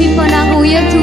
kuishi kwa nangu yetu,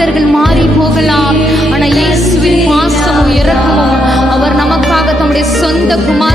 மனிதர்கள் மாறி போகலாம். ஆனா இயேசுவின் மாசமும் இறக்கமும் அவர் நமக்காக தம்முடைய சொந்த குமார்